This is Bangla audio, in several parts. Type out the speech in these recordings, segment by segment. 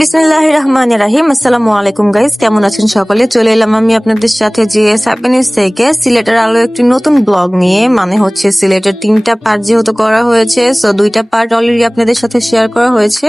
বিসমিল্লাহ রহমান রাহিম আসসালামু আলাইকুম গাইজ, কেমন আছেন সকলে? চলে এলাম আমি আপনাদের সাথে যে হ্যাপিনেস থেকে। সিলেটের আলো একটি নতুন ব্লগ নিয়ে মানে হচ্ছে সিলেটের তিনটা পার্ট যেহেতু করা হয়েছে সো দুইটা পার্ট অলরেডি আপনাদের সাথে শেয়ার করা হয়েছে।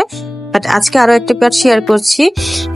বাট আজকে আরও একটা পার্ট শেয়ার করছি।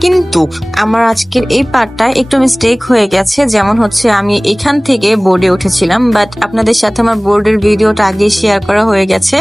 কিন্তু আমার আজকের এই পার্টটা একটু মিস্টেক হয়ে গেছে। যেমন হচ্ছে আমি এখান থেকে বোর্ডে উঠেছিলাম। বাট আপনাদের সাথে আমার বোর্ডের ভিডিওটা আগে শেয়ার করা হয়ে গেছে।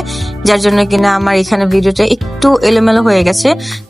যার জন্য কিনা আমার এখানে ভিডিওটা একটু এলোমেলো হয়ে গেছে।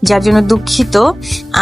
যার জন্য দুঃখিত।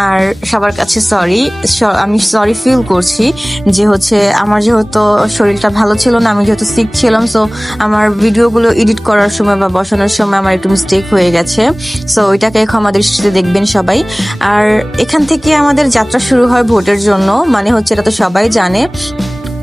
আর সবার কাছে সরি আমি সরি ফিল করছি যে হচ্ছে আমার যেহেতু শরীরটা ভালো ছিল না, আমি যেহেতু সিক ছিলাম সো আমার ভিডিওগুলো এডিট করার সময় বা বসানোর সময় আমার একটু মিস্টেক হয়ে গেছে। সো ওইটাকে ক্ষমা দৃষ্টিতে দেখবেন সবাই। আর এখান থেকে আমাদের যাত্রা শুরু হয় ভোটের জন্য। মানে হচ্ছে এটা তো সবাই জানে।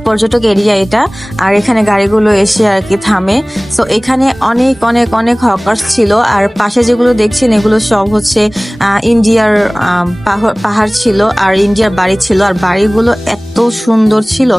পর্যটক এরিয়া এটা। আর এখানে গাড়িগুলো এসে আর কি থামে। সো এখানে অনেক অনেক অনেক হকার্স ছিল। আর পাশে যেগুলো দেখছেন, এগুলো সব হচ্ছে ইন্ডিয়ার পাহাড় ছিল। আর ইন্ডিয়ার বাড়ি ছিল। আর বাড়িগুলো এত সুন্দর ছিল।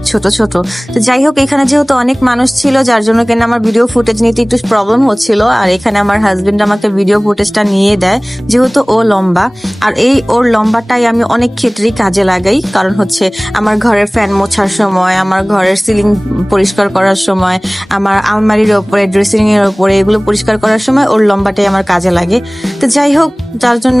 ছোট ছোট। তো যাই হোক, এখানে যেহেতু অনেক মানুষ ছিল, যার জন্য কিনা আমার ভিডিও ফুটেজ নিতে একটু প্রবলেম হচ্ছিল, আর এখানে আমার হাজবেন্ড আমাকে ভিডিও ফুটেজটা নিয়ে দেয়, যেহেতু ও লম্বা। আর এই ওর লম্বাটাই আমি অনেক ক্ষেত্রেই কাজে লাগাই, কারণ হচ্ছে আমার ঘরের ফ্যান মোছার সময়, আমার ঘরের সিলিং পরিষ্কার করার সময়, আমার আলমারির ওপরে ড্রেসিং এর ওপরে, এগুলো পরিষ্কার করার সময় ওর লম্বাটাই আমার কাজে লাগে। তো যাই হোক, যার জন্য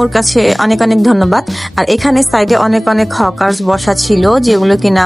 ওর কাছে অনেক অনেক ধন্যবাদ। আর এখানে সাইডে অনেক অনেক হকার্স বসা ছিল, যেগুলো কিনা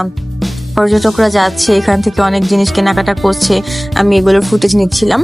পর্যটকরা যাচ্ছে এখান থেকে অনেক জিনিস কেনাকাটা করছে আমি এগুলোর ফুটেজ নিচ্ছিলাম।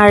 আর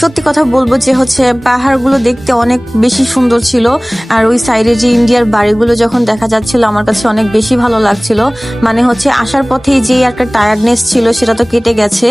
সত্যি কথা বলব যে হচ্ছে পাহাড়গুলো দেখতে অনেক বেশি সুন্দর ছিল। আর ওই সাইডে যে ইন্ডিয়ার বাড়িগুলো যখন দেখা যাচ্ছিল, আমার কাছে অনেক বেশি ভালো লাগছিল। মানে হচ্ছে আসার পথেই যে একটা টায়ার্ডনেস ছিল, সেটা তো কেটে গেছে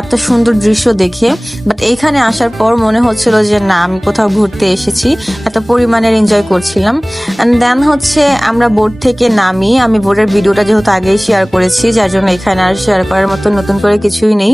এত সুন্দর দৃশ্য দেখে। বাট এইখানে আসার পর মনে হচ্ছিল যে, না, আমি কোথাও ঘুরতে এসেছি। এত পরিমাণের এনজয় করছিলাম। অ্যান্ড দেন হচ্ছে আমরা বোর্ড থেকে নামি। আমি বোর্ডের ভিডিওটা যেহেতু আগেই শেয়ার করেছি, যার জন্য এখানে আর শেয়ার করার মতো নতুন করে কিছুই নেই।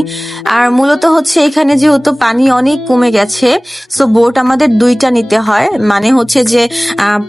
আর মূলত হচ্ছে এখানে যেহেতু পানি অনেক কমে গেছে। সো বোট আমাদের দুইটা নিতে হয়। মানে হচ্ছে যে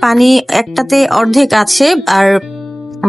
পানি একটাতে অর্ধেক আছে আর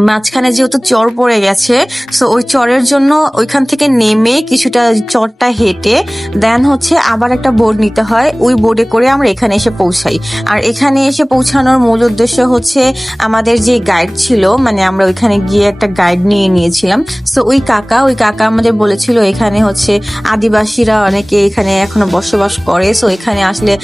মাঝখানে যেহেতু চর পড়ে গেছে সো ওই চরের জন্য ওইখান থেকে নেমে কিছুটা চরটা হেঁটে দেন হচ্ছে আবার একটা বোর্ড নিতে হয়। ওই বোর্ডে করে আমরা এখানে এসে পৌঁছাই। আর এখানে এসে পৌঁছানোর মূল উদ্দেশ্য হচ্ছে আমাদের যে গাইড ছিল মানে আমরা ওইখানে গিয়ে একটা গাইড নিয়ে নিয়েছিলাম। সো ওই কাকা ওই কাকা আমাদের বলেছিল এখানে হচ্ছে আদিবাসীরা অনেকে এখানে এখনও বসবাস করে। সো এখানে আসলে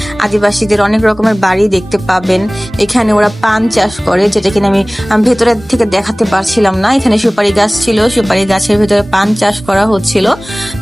আদিবাসীদের অনেক রকমের বাড়ি দেখতে পাবেন। এখানে ওরা পান চাষ করে, যেটা কিনা আমি ভেতরের থেকে দেখাতে পারছিলাম না। এখানে সুপারি গাছ ছিল, সুপারি গাছের ভিতরে পান চাষ করা হচ্ছিল।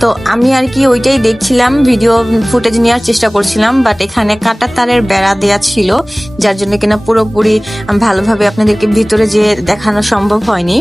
তো আমি আর কি ওইটাই দেখছিলাম ভিডিও ফুটেজ নেওয়ার চেষ্টা করছিলাম বাট এখানে কাটা তারের বেড়া দেয়া ছিল, যার জন্য কিনা পুরোপুরি ভালোভাবে আপনাদেরকে ভিতরে যে দেখানো সম্ভব হয়নি।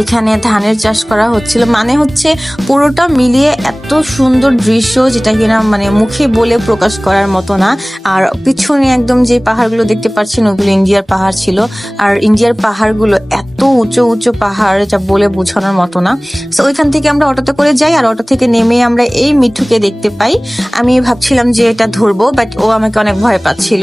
এখানে ধানের চাষ করা হচ্ছিল। মানে হচ্ছে পুরোটা মিলিয়ে এত সুন্দর দৃশ্য যেটা কিনা মানে মুখে বলে প্রকাশ করার মতো না। আর পিছনে একদম যে পাহাড়গুলো দেখতে পাচ্ছেন, ওগুলো ইন্ডিয়ার পাহাড় ছিল। আর ইন্ডিয়ার পাহাড়গুলো এত উঁচু উঁচু পাহাড়, যা বলে বোঝানোর মতো না। তো ওইখান থেকে আমরা অটোতে করে যাই আর অটো থেকে নেমে আমরা এই মিঠুকে দেখতে পাই। আমি ভাবছিলাম যে এটা ধরবো বাট ও আমাকে অনেক ভয় পাচ্ছিল।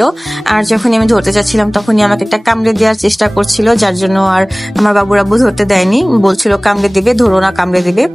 আর যখনই আমি ধরতে চাচ্ছিলাম তখনই আমাকে একটা কামড়ে দেওয়ার চেষ্টা করছিল, যার জন্য আর আমার বাবুর আব্বু ধরতে দেয়নি। বলছিল, কামড়ে দিবে, ধরো না, কামড়ে দিবে।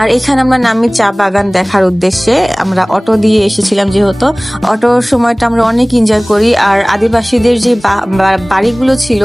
আর এখানে আমরা নামি চা বাগান দেখার উদ্দেশ্যে আমরা অটো দিয়ে এসেছিলাম যেহেতু। অটোর সময়টা আমরা অনেক এনজয় করি আর আদিবাসীদের যে বাড়িগুলো ছিল,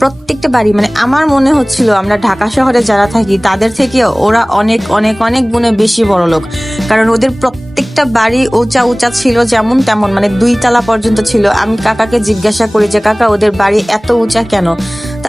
প্রত্যেকটা বাড়ি মানে আমার মনে হচ্ছিল আমরা ঢাকা শহরে যারা থাকি, তাদের থেকে ওরা অনেক অনেক অনেক গুণে বেশি বড় লোক। কারণ ওদের প্রত্যেকটা বাড়ি উঁচা উঁচা ছিল যেমন তেমন মানে দুই তালা পর্যন্ত ছিল। আমি কাকাকে জিজ্ঞাসা করি যে, কাকা, ওদের বাড়ি এত উঁচা কেন?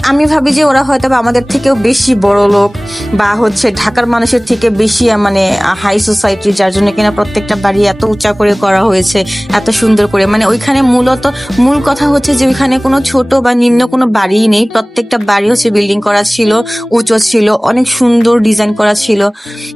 আমি ভাবি যে ওরা হয়তো আমাদের থেকেও বেশি বড় লোক বা হচ্ছে ঢাকার মানুষের থেকে বেশি মানে হাই সোসাইটি যার জন্য কিনা প্রত্যেকটা বাড়ি এত উঁচা করে করা হয়েছে, এত সুন্দর করে। মানে ওইখানে মূলত, মূল কথা হচ্ছে যে ওইখানে কোনো ছোট বা নিম্ন কোনো বাড়ি নেই। প্রত্যেকটা বাড়ি হচ্ছে বিল্ডিং করা ছিল, উঁচু ছিল, অনেক সুন্দর ডিজাইন করা ছিল।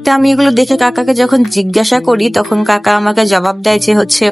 তা আমি এগুলো দেখে কাকাকে যখন জিজ্ঞাসা করি, তখন কাকা আমাকে জবাব দেয় যে হচ্ছে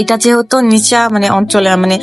এটা যেহেতু নিচা মানে অঞ্চলে মানে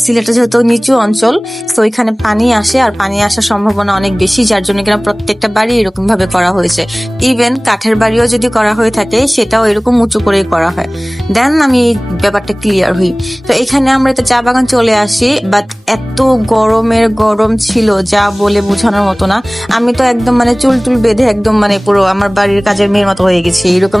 সিলেটে যেহেতু নিচু অঞ্চল, তো এখানে পানি আসে, আর পানি আসার সম্ভাবনা অনেক বেশি, যার জন্য কিনা প্রত্যেকটা বাড়ি এরকম ভাবে করা হয়েছে। ইভেন কাঠের বাড়িও যদি করা হয়ে থাকে, সেটাও এরকম উঁচু করেই করা হয়। দেন আমি এই ব্যাপারটা ক্লিয়ার হই। তো এখানে আমরা তো চা বাগান চলে আসি বাট এত গরমের গরম ছিল, যা বলে বোঝানোর মতো না। আমি তো একদম মানে চুল টুল বেঁধে একদম মানে পুরো আমার বাড়ির কাজের মেয়ের মতো হয়ে গেছি, এরকম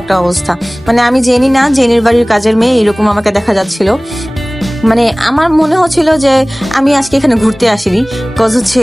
একটা অবস্থা। মানে আমি জেনি না, জেনির বাড়ির কাজের মেয়ে এরকম আমাকে দেখা যাচ্ছিল। মানে আমার মনে হচ্ছিল যে আমি আজকে এখানে ঘুরতে আসিনি কজ হচ্ছে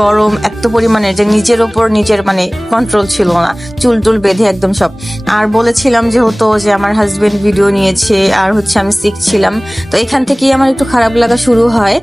গরম এত পরিমাণে যে নিজের ওপর নিজের মানে কন্ট্রোল ছিল না, চুল টুল বেঁধে একদম সব। আর বলেছিলাম যে হতো যে আমার হাজবেন্ড ভিডিও নিয়েছে, আর হচ্ছে আমি শিখছিলাম তো এখান থেকেই আমার একটু খারাপ লাগা শুরু হয়।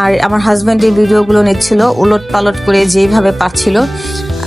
আর আমার হাজবেন্ড এই ভিডিওগুলো নিচ্ছিল উলট পালট করে যেইভাবে পাচ্ছিল।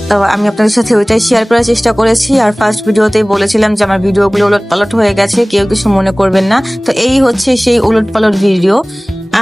তো আমি আপনাদের সাথে ওইটাই শেয়ার করার চেষ্টা করেছি। আর ফার্স্ট ভিডিওতেই বলেছিলাম যে আমার ভিডিওগুলো উলট পালট হয়ে গেছে, কেউ কিছু মনে করবেন না। তো এই হচ্ছে সেই উলট পালট ভিডিও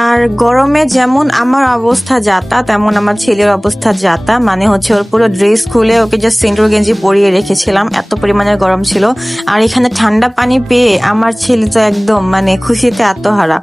আর গরমে যেমন আমার অবস্থা যাতা, তেমন আমার ছেলের অবস্থা যাতা। মানে হচ্ছে ওর পুরো ড্রেস খুলে ওকে জাস্ট সেন্ট্রো গেঞ্জি পরিয়ে রেখেছিলাম। এত পরিমাণে গরম ছিল। আর এখানে ঠান্ডা পানি পেয়ে আমার ছেলে তো একদম মানে খুশিতে আত্মহারা।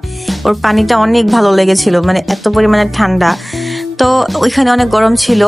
ওর পানিটা অনেক ভালো লেগেছিল। মানে এত পরিমাণে ঠান্ডা। তো ওইখানে অনেক গরম ছিল।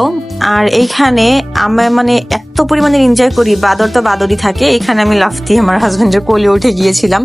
আর এইখানে আমার মানে এত পরিমাণে এনজয় করি, বাদর তো বাদরই থাকে। এখানে আমি লাফ দিয়ে আমার হাজবেন্ডের কোলে উঠে গিয়েছিলাম।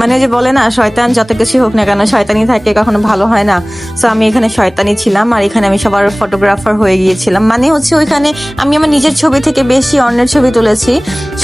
মানে যে বলে না, শয়তান যত কিছু হোক না কেন শয়তানি থাকে, কখনো ভালো হয় না। তো আমি এখানে শয়তানি ছিলাম আর এখানে আমি সবার ফটোগ্রাফার হয়ে গিয়েছিলাম। মানে হচ্ছে ওইখানে আমি আমার নিজের ছবি থেকে বেশি অন্যের ছবি তুলেছি।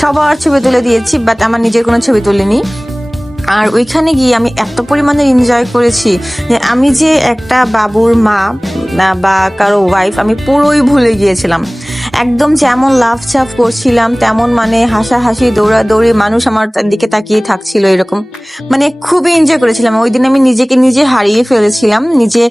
সবার ছবি তুলে দিয়েছি বাট আমার নিজের কোনো ছবি তুলিনি। আর ওইখানে গিয়ে আমি এত পরিমাণে এনজয় করেছি যে আমি যে একটা বাবুর মা বা কারও ওয়াইফ আমি পুরোই ভুলে গিয়েছিলাম। একদম যেমন লাভ চাফ করছিলাম, তেমন মানে হাসাহাসি, দৌড়াদৌড়ি মানুষ আমার দিকে তাকিয়ে থাকছিল এরকম। মানে খুবই এনজয় করেছিলাম। ওই দিন আমি নিজেকে নিজে হারিয়ে ফেলেছিলাম, নিজে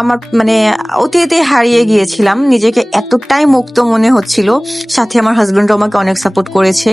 আমার মানে অতীতে হারিয়ে গিয়েছিলাম। নিজেকে এতটাই মুক্ত মনে হচ্ছিল। সাথে আমার হাজবেন্ড আমাকে অনেক সাপোর্ট করেছে।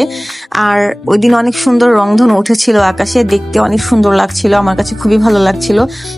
আর ওই দিন অনেক সুন্দর রংধন উঠেছিল আকাশে, দেখতে অনেক সুন্দর লাগছিল, আমার কাছে খুবই ভালো লাগছিল।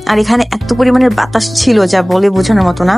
আর এখানে এত পরিমাণের বাতাস ছিল যা বলে বোঝানোর মতো না।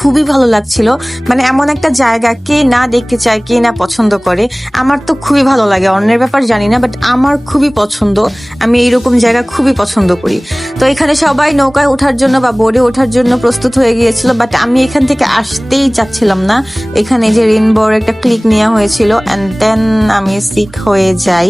খুবই ভালো লাগছিল। মানে এমন একটা জায়গা কে না দেখতে চায়, কে না পছন্দ করে, আমার তো খুবই ভালো লাগে। অন্যের ব্যাপার জানি না বাট আমার খুবই পছন্দ। আমি এইরকম জায়গা খুবই পছন্দ করি। তো এখানে সবাই নৌকায় ওঠার জন্য বা বোর্ডে ওঠার জন্য প্রস্তুত হয়ে গিয়েছিল বাট আমি এখান থেকে আসতেই চাচ্ছিলাম না। এখানে যে রেনবোর একটা ক্লিক নেওয়া হয়েছিল অ্যান্ড দেন আমি সিক হয়ে যাই।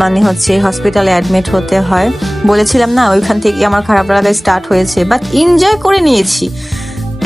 মানে হচ্ছে হসপিটালে অ্যাডমিট হতে হয়। বলেছিলাম না, ওইখান থেকে আমার খারাপ লাগা স্টার্ট হয়েছে বাট এনজয় করে নিয়েছি।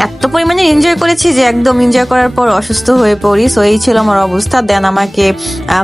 এত পরিমাণে এনজয় করেছি যে একদম এনজয় করার পর অসুস্থ হয়ে পড়ি। সো এই ছিল আমার অবস্থা। দেন আমাকে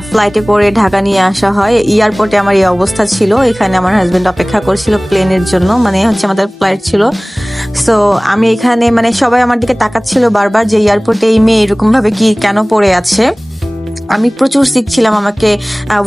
ফ্লাইটে করে ঢাকা নিয়ে আসা হয়। এয়ারপোর্টে আমার এই অবস্থা ছিল। এখানে আমার হাজব্যান্ড অপেক্ষা করছিল প্লেনের জন্য। মানে হচ্ছে আমাদের ফ্লাইট ছিল। সো আমি এখানে মানে সবাই আমার দিকে তাকাচ্ছিল বারবার যে এয়ারপোর্টে এই মেয়ে এরকমভাবে কি কেন পড়ে আছে। আমি প্রচুর শিখছিলাম আমাকে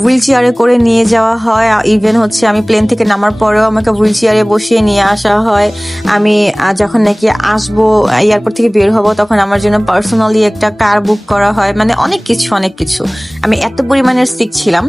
হুইল চেয়ারে করে নিয়ে যাওয়া হয় ইভেন হচ্ছে আমি প্লেন থেকে নামার পরেও আমাকে হুইল চেয়ারে বসিয়ে নিয়ে আসা হয়। আমি যখন নাকি আসব এয়ারপোর্ট থেকে বের হব, তখন আমার জন্য পার্সোনালি একটা কার বুক করা হয় মানে অনেক কিছু অনেক কিছু। আমি এত পরিমাণের সিক ছিলাম।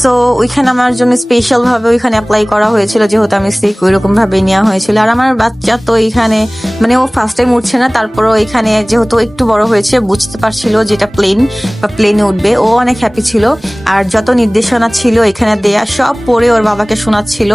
সো ওইখানে আমার জন্য স্পেশাল ভাবে ওইখানে অ্যাপ্লাই করা হয়েছিল, যেহেতু আমি সিক ওইরকম ভাবে নেওয়া হয়েছিল। আর আমার বাচ্চা তো এখানে মানে ও ফার্স্ট টাইম উঠছে না, তারপরও এখানে যেহেতু একটু বড় হয়েছে, বুঝতে পারছিল যেটা প্লেন বা প্লেনে উঠবে ও অনেক হ্যাপি ছিল। আর যত নির্দেশনা ছিল এখানে দেয়া, সব পড়ে ওর বাবাকে শোনাচ্ছিল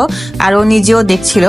আর ও নিজেও দেখছিল।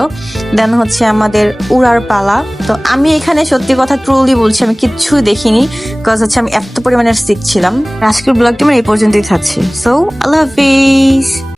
দেন হচ্ছে আমাদের উড়ার পালা। তো আমি এখানে সত্যি কথা ট্রুলি বলছি, আমি কিচ্ছুই দেখিনি বিকজ হচ্ছে আমি এত পরিমাণের সিক ছিলাম। আজকের ব্লগটি আমার এই পর্যন্তই থাকছি। সো আল্লাহ হাফিজ।